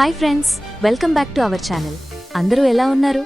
Hi friends welcome back to our channel. అందరూ ఎలా ఉన్నారు?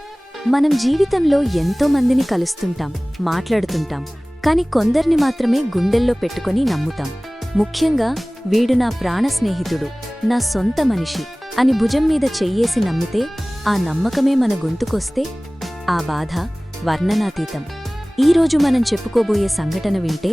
మనం జీవితంలో ఎంతో మందిని కలుస్తుంటాం మాట్లాడుతుంటాం కానీ కొందరిని మాత్రమే గుండెల్లో పెట్టుకొని నమ్ముతాం. ముఖ్యంగా వీడు నా ప్రాణ స్నేహితుడు నా సొంత మనిషి అని భుజం మీద చెయ్యేసి నమ్మితే ఆ నమ్మకమే మన గొంతుకొస్తే ఆ బాధ వర్ణనాతీతం. ఈరోజు మనం చెప్పుకోబోయే సంఘటన వింటే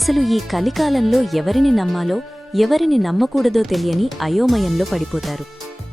అసలు ఈ కలికాలంలో ఎవరిని నమ్మాలో ఎవరిని నమ్మకూడదో తెలియని అయోమయంలో పడిపోతారు.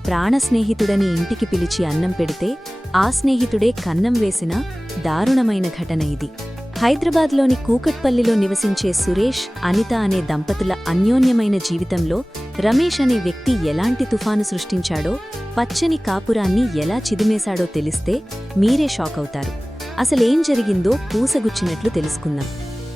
ప్రాణ స్నేహితుడని ఇంటికి పిలిచి అన్నం పెడితే ఆ స్నేహితుడే కన్నం వేసిన దారుణమైన ఘటన ఇది. హైదరాబాద్లోని కూకట్పల్లిలో నివసించే సురేష్ అనిత అనే దంపతుల అన్యోన్యమైన జీవితంలో రమేష్ అనే వ్యక్తి ఎలాంటి తుఫాను సృష్టించాడో పచ్చని కాపురాన్ని ఎలా చిదిమేశాడో తెలిస్తే మీరే షాక్ అవుతారు. అసలేం జరిగిందో పూసగుచ్చినట్లు తెలుసుకుందాం.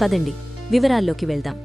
పదండి వివరాల్లోకి వెళ్దాం.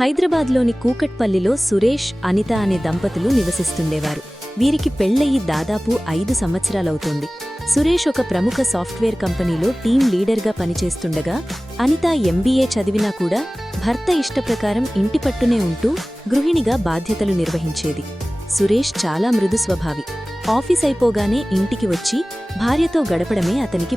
హైదరాబాద్లోని కూకట్పల్లిలో సురేష్ అనిత అనే దంపతులు నివసిస్తుండేవారు. వీరికి పెళ్ళయి దాదాపు ఐదు సంవత్సరాలవుతోంది. సురేష్ ఒక ప్రముఖ సాఫ్ట్వేర్ కంపెనీలో టీం లీడర్గా పనిచేస్తుండగా అనిత ఎంబీఏ చదివినా కూడా భర్త ఇష్టప్రకారం ఇంటి పట్టునే ఉంటూ గృహిణిగా బాధ్యతలు నిర్వహించేది. సురేష్ చాలా మృదు స్వభావి. ఆఫీస్ అయిపోగానే ఇంటికి వచ్చి భార్యతో గడపడమే అతనికి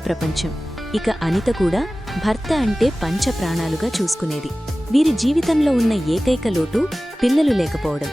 ప్రపంచం. ఇక అనిత కూడా భర్త అంటే పంచ ప్రాణాలుగా చూసుకునేది. వీరి జీవితంలో ఉన్న ఏకైక లోటు పిల్లలు లేకపోవడం.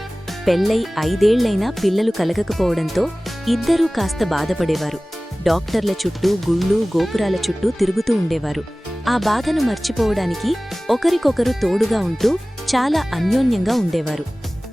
పెళ్ళై ఐదేళ్ళైనా పిల్లలు కలగకపోవడంతో ఇద్దరూ కాస్త బాధపడేవారు. డాక్టర్ల చుట్టూ గుళ్ళు గోపురాల చుట్టూ తిరుగుతూ ఉండేవారు. ఆ బాధను మర్చిపోవడానికి ఒకరికొకరు తోడుగా ఉంటూ చాలా అన్యోన్యంగా ఉండేవారు.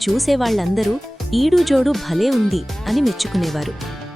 చూసేవాళ్ళందరూ ఈడూజోడు భలే ఉంది అని మెచ్చుకునేవారు.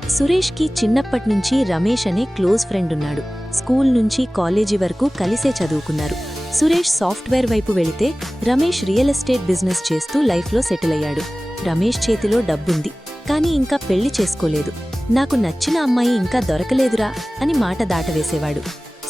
సురేష్కి చిన్నప్పట్నుంచి రమేష్ అనే క్లోజ్ ఫ్రెండ్ ఉన్నాడు. స్కూల్ నుంచి కాలేజీ వరకు కలిసే చదువుకున్నారు. సురేష్ సాఫ్ట్వేర్ వైపు వెళితే రమేష్ రియల్ ఎస్టేట్ బిజినెస్ చేస్తూ లైఫ్లో సెటిల్ అయ్యాడు. రమేష్ చేతిలో డబ్బుంది. కానీ ఇంకా పెళ్ళి చేసుకోలేదు. నాకు నచ్చిన అమ్మాయి ఇంకా దొరకలేదురా అని మాట దాటవేసేవాడు.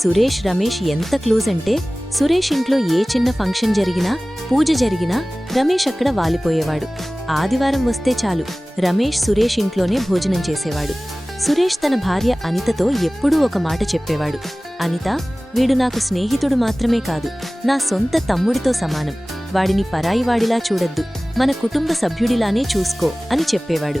సురేష్ రమేష్ ఎంత క్లూజ్ అంటే సురేష్ ఇంట్లో ఏ చిన్న ఫంక్షన్ జరిగినా పూజ జరిగినా రమేష్ అక్కడ వాలిపోయేవాడు. ఆదివారం వస్తే చాలు రమేష్ సురేష్ ఇంట్లోనే భోజనం చేసేవాడు. సురేష్ తన భార్య అనితతో ఎప్పుడూ ఒక మాట చెప్పేవాడు. అనిత వీడు నాకు స్నేహితుడు మాత్రమే కాదు నా సొంత తమ్ముడితో సమానం. వాడిని పరాయివాడిలా చూడద్దు. మన కుటుంబ సభ్యుడిలానే చూసుకో అని చెప్పేవాడు.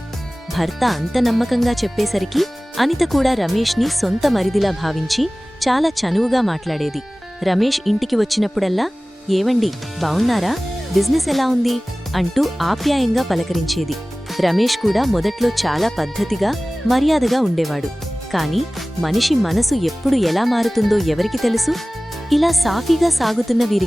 భర్త అంత నమ్మకంగా చెప్పేసరికి అనిత కూడా రమేష్ని సొంత మరిదిలా భావించి చాలా చనువుగా మాట్లాడేది. రమేష్ ఇంటికి వచ్చినప్పుడల్లా ఏవండి బావున్నారా? బిజినెస్ ఎలా ఉంది? అంటూ ఆప్యాయంగా పలకరించేది. రమేష్ కూడా మొదట్లో చాలా పద్ధతిగా మర్యాదగా ఉండేవాడు. కాని మనిషి మనసు ఎప్పుడు ఎలా మారుతుందో ఎవరికి తెలుసు? ఇలా సాఫీగా సాగుతున్న వీరి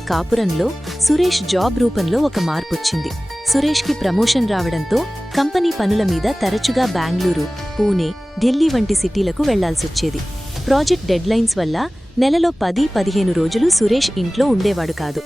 కాపురంలో సురేష్ జాబ్ రూపంలో ఒక మార్పొచ్చింది. సురేష్కి ప్రమోషన్ రావడంతో కంపెనీ పనుల మీద తరచుగా బెంగళూరు పూణే ఢిల్లీ వంటి సిటీలకు వెళ్ళాల్సొచ్చేది. ప్రాజెక్ట్ డెడ్లైన్స్ వల్ల నెలలో పది పదిహేను రోజులు సురేష్ ఇంట్లో ఉండేవాడు కాదు.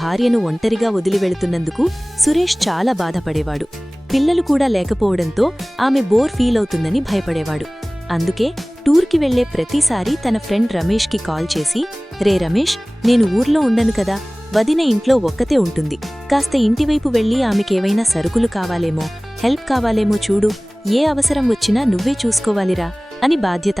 భార్యను ఒంటరిగా వదిలి వెళుతున్నందుకు సురేష్ చాలా బాధపడేవాడు. పిల్లలు కూడా లేకపోవడంతో ఆమె బోర్ ఫీల్ అవుతుందని భయపడేవాడు. అందుకే టూర్కి వెళ్ళే ప్రతిసారి తన ఫ్రెండ్ రమేష్కి కాల్ చేసి రే రమేష్ నేను ఊర్లో ఉండను కదా వదిన ఇంట్లో ఒక్కతే ఉంటుంది. కాస్త ఇంటివైపు వెళ్ళి ఆమెకేవైనా సరుకులు కావాలేమో హెల్ప్ కావాలేమో చూడు ఏ అవసరం వచ్చినా నువ్వే చూసుకోవాలిరా అని బాధ్యత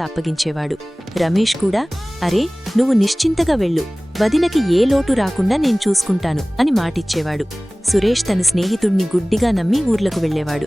అప్పగించేవాడు. రమేష్ కూడా అరే నువ్వు నిశ్చింతగా వెళ్ళు. వదినకి ఏ లోటు రాకుండా నేను చూసుకుంటాను అని మాటిచ్చేవాడు. సురేష్ తన స్నేహితుణ్ణి గుడ్డిగా నమ్మి ఊర్లకు వెళ్ళేవాడు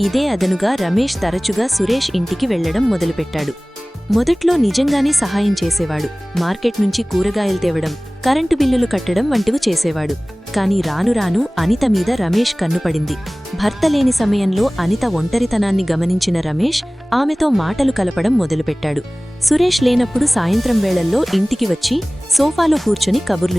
ఇదే అదనుగా రమేష్ తరచుగా సురేష్ ఇంటికి వెళ్ళడం మొదలుపెట్టాడు. మొదట్లో నిజంగానే సహాయం చేసేవాడు. మార్కెట్ నుంచి కూరగాయలు తేవడం కరెంటు బిల్లులు కట్టడం వంటివి చేసేవాడు. కాని రాను రాను అనిత మీద రమేష్ కన్నుపడింది. భర్త లేని సమయంలో అనిత ఒంటరితనాన్ని గమనించిన రమేష్ ఆమెతో మాటలు కలపడం మొదలుపెట్టాడు. సురేష్ లేనప్పుడు సాయంత్రం వేళల్లో ఇంటికి వచ్చి సోఫాలో కూర్చొని కబుర్లు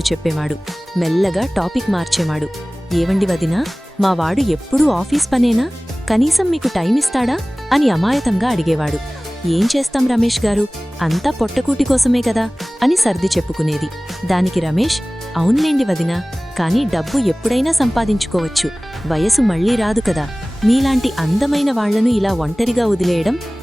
చెప్పేవాడు. మెల్లగా టాపిక్ మార్చేవాడు. ఏవండి వదినా మా వాడు ఎప్పుడూ ఆఫీస్ పనేనా? కనీసం మీకు టైమిస్తాడా అని అమాయతంగా అడిగేవాడు. ఏం చేస్తాం రమేష్ గారు? అంతా పొట్టకూటి కోసమే కదా అని సర్ది చెప్పుకునేది. దానికి రమేష్ అవునులేండి వదినా కానీ డబ్బు ఎప్పుడైనా సంపాదించుకోవచ్చు. వయసు మళ్ళీ రాదు కదా. మీలాంటి అందమైన వాళ్ళను ఇలా ఒంటరిగా వదిలేయడం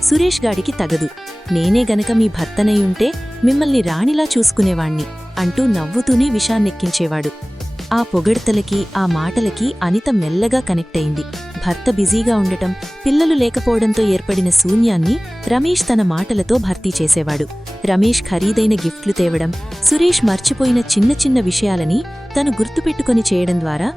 సురేష్ గాడికి తగదు. నేనే గనక మీ భర్తనై ఉంటే మిమ్మల్ని రాణిలా చూసుకునేవాణ్ణి అంటూ నవ్వుతూనే విషాన్నెక్కించేవాడు. ఆ పొగడ్తలకి ఆ మాటలకి అనిత మెల్లగా కనెక్ట్ అయింది. భర్త బిజీగా ఉండటం పిల్లలు లేకపోవడంతో ఏర్పడిన శూన్యాన్ని రమేష్ తన మాటలతో భర్తీ చేసేవాడు. రమేష్ ఖరీదైన గిఫ్ట్లు తేవడం సురేష్ మర్చిపోయిన చిన్న చిన్న విషయాలని తను గుర్తుపెట్టుకొని చేయడం ద్వారా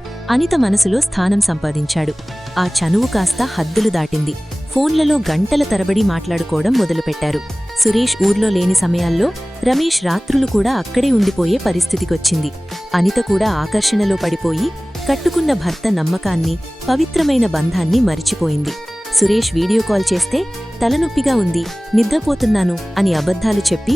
అనిత మనసులో స్థానం సంపాదించాడు. ఆ చనువు కాస్త హద్దులు దాటింది. ఫోన్లలో గంటల తరబడి మాట్లాడుకోవడం మొదలుపెట్టారు. సురేష్ ఊర్లో లేని సమయాల్లో రమేష్ రాత్రులు కూడా అక్కడే ఉండిపోయే పరిస్థితికొచ్చింది. అనిత కూడా ఆకర్షణలో పడిపోయి కట్టుకున్న భర్త నమ్మకాన్ని పవిత్రమైన బంధాన్ని మరిచిపోయింది. సురేష్ వీడియో కాల్ చేస్తే తలనొప్పిగా ఉంది నిద్రపోతున్నాను అని అబద్ధాలు చెప్పి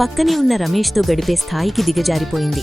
పక్కనే ఉన్న రమేష్తో గడిపే స్థాయికి దిగజారిపోయింది.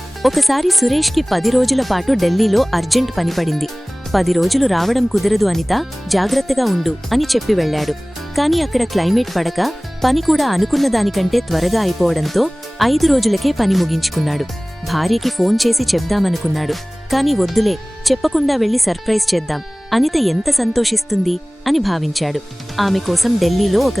ఒకసారి సురేష్కి పది రోజుల పాటు ఢిల్లీలో అర్జెంట్ పనిపడింది పది రోజులు రావడం కుదరదు అనిత జాగ్రత్తగా ఉండు అని చెప్పి వెళ్ళాడు కాని అక్కడ క్లైమేట్ పడక పని కూడా అనుకున్న దానికంటే త్వరగా అయిపోవడంతో ఐదు రోజులకే పని ముగించుకున్నాడు. భార్యకి ఫోన్ చేసి చెప్దామనుకున్నాడు. కాని వద్దులే చెప్పకుండా వెళ్ళి సర్ప్రైజ్ చేద్దాం. అనిత ఎంత సంతోషిస్తుంది అని భావించాడు. ఆమె కోసం ఢిల్లీలో ఒక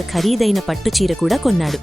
ఖరీదైన పట్టుచీర కూడా కొన్నాడు.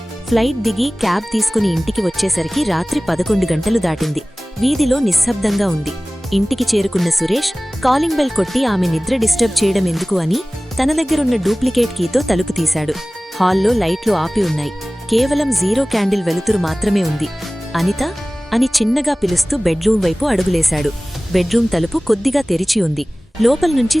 ఫ్లైట్ దిగి క్యాబ్ తీసుకుని ఇంటికి వచ్చేసరికి రాత్రి పదకొండు గంటలు దాటింది. వీధిలో నిశ్శబ్దంగా ఉంది. ఇంటికి చేరుకున్న సురేష్ కాలింగ్ బెల్ కొట్టి ఆమె నిద్ర డిస్టర్బ్ చేయడం ఎందుకు అని తన దగ్గరున్న డూప్లికేట్ కీతో తలుపు తీశాడు. హాల్లో లైట్లు ఆపి ఉన్నాయి. కేవలం జీరో క్యాండిల్ వెలుతురు మాత్రమే ఉంది. అనిత అని చిన్నగా పిలుస్తూ బెడ్రూం వైపు అడుగులేశాడు. బెడ్రూం తలుపు కొద్దిగా తెరిచి ఉంది. లోపల్నుంచి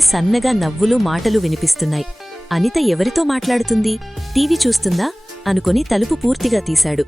సన్నగా నవ్వులు మాటలు వినిపిస్తున్నాయి. అనిత ఎవరితో మాట్లాడుతుంది? టీవీ చూస్తుందా? అనుకుని తలుపు పూర్తిగా తీశాడు.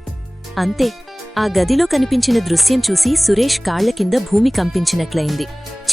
అంతే. ఆ గదిలో కనిపించిన దృశ్యం చూసి సురేష్ కాళ్ళ కింద భూమి కంపించినట్లయింది.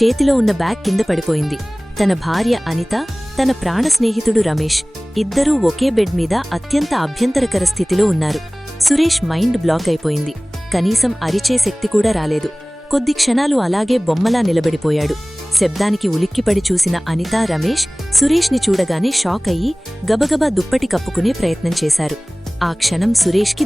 చేతిలో ఉన్న బ్యాగ్ కింద పడిపోయింది. తన భార్య అనిత తన ప్రాణ స్నేహితుడు రమేష్. ఇద్దరూ ఒకే బెడ్ మీద అత్యంత అభ్యంతరకర స్థితిలో ఉన్నారు. సురేష్ మైండ్ బ్లాక్ అయిపోయింది. కనీసం అరిచే శక్తి కూడా రాలేదు. కొద్ది క్షణాలు అలాగే బొమ్మలా నిలబడిపోయాడు. శబ్దానికి ఉలిక్కిపడి చూసిన అనితా రమేష్ సురేష్ని చూడగానే షాక్ అయ్యి గబగబా దుప్పటి కప్పుకునే ప్రయత్నం చేశారు. ఆ క్షణం సురేష్కి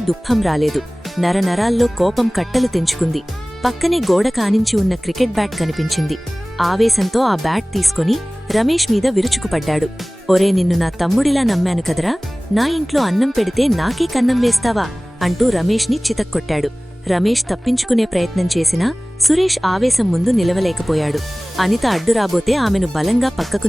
దుఃఖం రాలేదు. నరనరాల్లో కోపం కట్టలు తెంచుకుంది. పక్కనే గోడ కానించి ఉన్న క్రికెట్ బ్యాట్ కనిపించింది. ఆవేశంతో ఆ బ్యాట్ తీసుకొని రమేష్ మీద విరుచుకుపడ్డాడు. ఒరే నిన్ను నా తమ్ముడిలా నమ్మాను కదరా? నా ఇంట్లో అన్నం పెడితే నాకే కన్నం వేస్తావా? అంటూ రమేష్ని చితక్కొట్టాడు. రమేష్ తప్పించుకునే ప్రయత్నం చేసినా సురేష్ ఆవేశం ముందు నిలవలేకపోయాడు. అనిత అడ్డురాబోతే ఆమెను బలంగా పక్కకు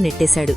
నెట్టేశాడు.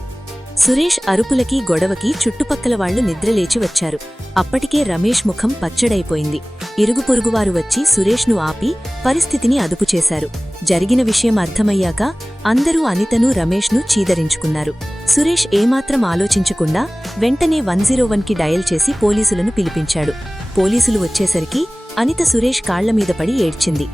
సురేష్ అరుపులకి గొడవకి చుట్టుపక్కల వాళ్ళు నిద్రలేచి వచ్చారు. అప్పటికే రమేష్ ముఖం పచ్చడైపోయింది. ఇరుగు పొరుగువారు వచ్చి సురేష్ను ఆపి పరిస్థితిని అదుపు చేశారు. జరిగిన విషయం అర్థమయ్యాక అందరూ అనితను రమేష్ను చీదరించుకున్నారు. సురేష్ ఏమాత్రం ఆలోచించకుండా వెంటనే వన్ జీరో వన్కి డయల్ చేసి పోలీసులను పిలిపించాడు. పోలీసులు వచ్చేసరికి అనిత సురేష్ కాళ్ళ మీద పడి ఏడ్చింది.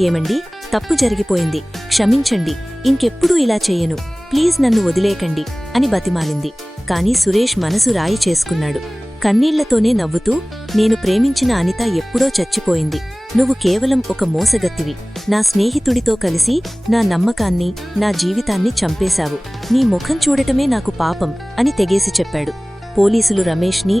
ఏమండి? తప్పు జరిగిపోయింది. క్షమించండి. ఇంకెప్పుడూ ఇలా చేయను. ప్లీజ్ నన్ను వదిలేకండి అని బతిమాలింది. కాని సురేష్ మనసు రాయి చేసుకున్నాడు. కన్నీళ్ళతోనే నవ్వుతూ నేను ప్రేమించిన అనిత ఎప్పుడో చచ్చిపోయింది. నువ్వు కేవలం ఒక మోసగత్తివి. నా స్నేహితుడితో కలిసి నా నమ్మకాన్ని నా జీవితాన్ని చంపేశావు. నీ ముఖం చూడటమే నాకు పాపం అని తెగేసి చెప్పాడు. పోలీసులు రమేష్ని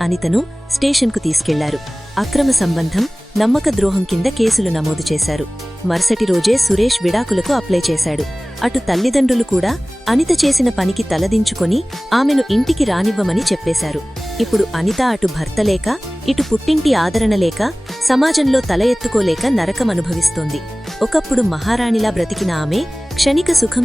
అనితను స్టేషన్కు తీసుకెళ్ళారు. అక్రమ సంబంధం నమ్మక ద్రోహం కింద కేసులు నమోదు చేశారు. మరుసటి రోజే సురేష్ విడాకులకు అప్లై చేశాడు. అటు తల్లిదండ్రులు కూడా అనిత చేసిన పనికి తలదించుకొని ఆమెను ఇంటికి రానివ్వమని చెప్పేశారు. ఇప్పుడు అనిత అటు భర్త లేక ఇటు పుట్టింటి ఆదరణ లేక సమాజంలో తల ఎత్తుకోలేక నరకమనుభవిస్తోంది ఒకప్పుడు మహారాణిలా బ్రతికిన ఆమె క్షణిక సుఖం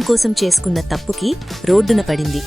కోసం చేసుకున్న తప్పుకి రోడ్డున పడింది.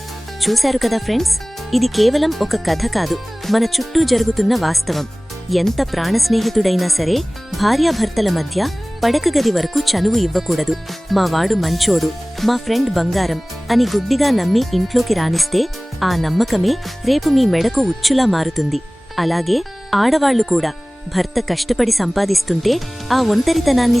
చూశారు కదా ఫ్రెండ్స్? ఇది కేవలం ఒక కథ కాదు మన చుట్టూ జరుగుతున్న వాస్తవం. ఎంత ప్రాణస్నేహితుడైనా సరే భార్యాభర్తల మధ్య పడకగది వరకు చనువు ఇవ్వకూడదు. మా వాడు మంచోడు మా ఫ్రెండ్ బంగారం అని గుడ్డిగా నమ్మి ఇంట్లోకి రాణిస్తే ఆ నమ్మకమే రేపు మీ మెడకు ఉచ్చులా మారుతుంది. అలాగే ఆడవాళ్ళు కూడా భర్త కష్టపడి సంపాదిస్తుంటే ఆ ఒంటరితనాన్ని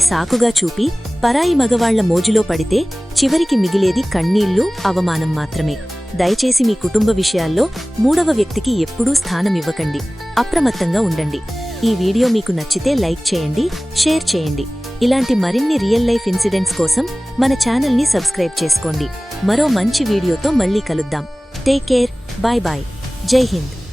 సాకుగా చూపి పరాయి మగవాళ్ళ మోజులో పడితే చివరికి మిగిలేది కన్నీళ్ళు అవమానం మాత్రమే. దయచేసి మీ కుటుంబ విషయాల్లో మూడవ వ్యక్తికి ఎప్పుడూ స్థానమివ్వకండి అప్రమత్తంగా ఉండండి. ఈ వీడియో మీకు నచ్చితే లైక్ చేయండి షేర్ చేయండి. ఇలాంటి మరిన్ని రియల్ లైఫ్ ఇన్సిడెంట్స్ కోసం మన ఛానల్ని సబ్స్క్రైబ్ చేసుకోండి. మరో మంచి వీడియోతో మళ్ళీ కలుద్దాం. Take care. Bye bye. Jai Hind.